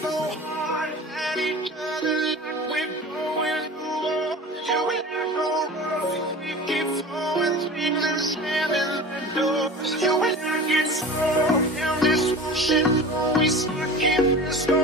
so hard at each other like we're going to war. You and I go rough. We keep throwing things and slamming the doors. You and I get slow. Down this ocean, always stuck in this storm.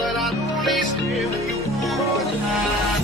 but I'd only stay with you for a night.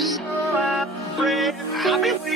so afraid. I've been waiting.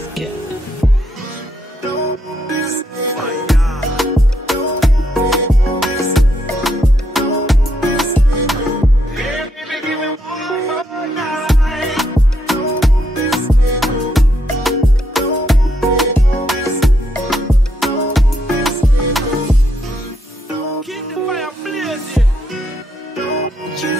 Yeah,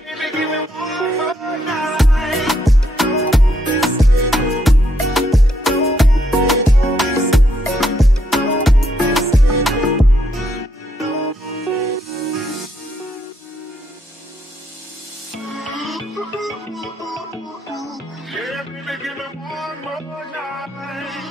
baby, give me one more night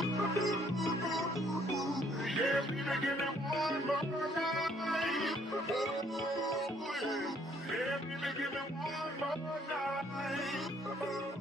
need to give me one more night. Ooh, yeah. They need to give me one more night.